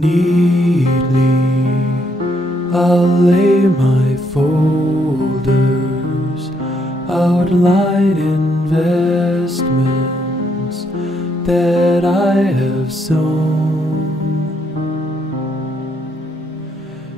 Neatly, I'll lay my folders, outline investments that I have sown.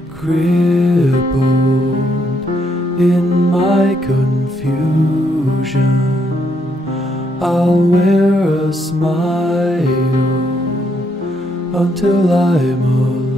Crippled in my confusion, I'll wear a smile until I'm alone.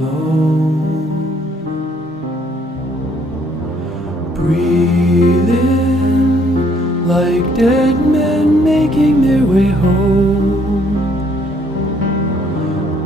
Breathe in like dead men making their way home.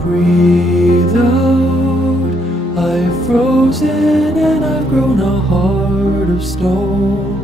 Breathe out, I've frozen and I've grown a heart of stone.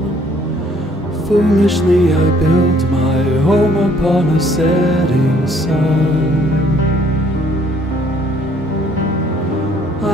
Foolishly, I built my home upon a setting sun.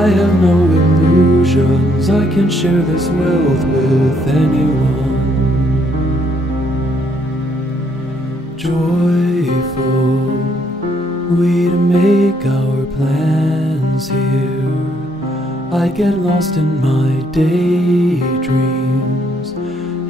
Have no illusions, I can share this wealth with anyone. Joyful, we'd make our plans here. I get lost in my daydreams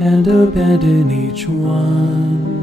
and abandon each one.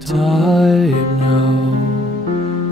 Time now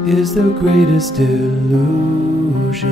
is the greatest illusion.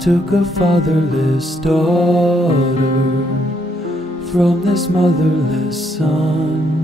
Took a fatherless daughter from this motherless son.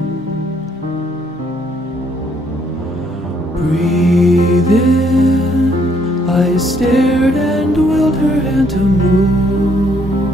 Breathe in, I stared and willed her hand to move.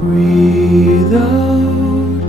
Breathe out,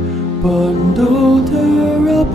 bundled her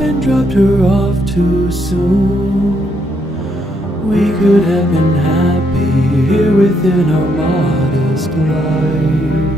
and dropped her off too soon. We could have been happy here within our modest life.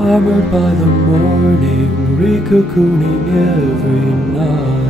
Armored by the morning, recocooning every night.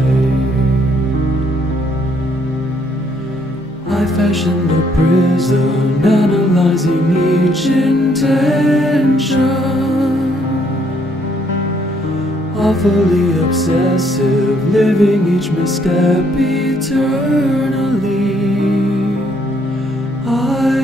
I fashioned a prison, analyzing each intention awfully obsessive, living each misstep eternally. I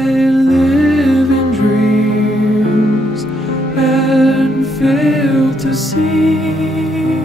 live in dreams and fail to see.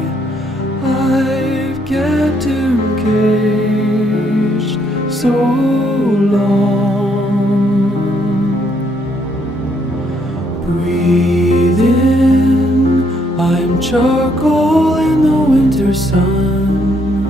I've kept him caged so long. Breathe in, I'm charcoal in the winter sun.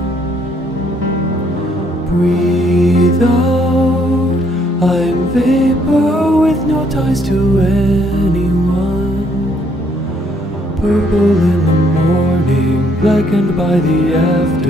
Breathe out, I'm vapor with no ties to anyone. Purple in the morning, blackened by the afternoon.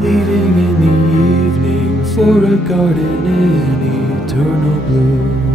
Leading in the evening for a garden in eternal bloom.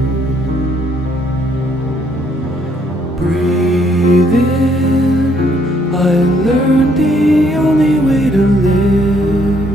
Breathe in, I learned the only way to live.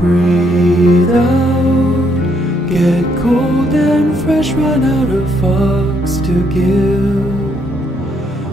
Breathe out, get cold and fresh, run out of fox to give.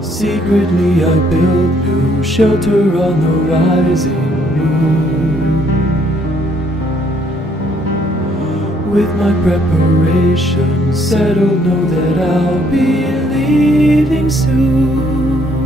Secretly, I build new shelter on the rising moon. With my preparation settled, know that I'll be leaving soon.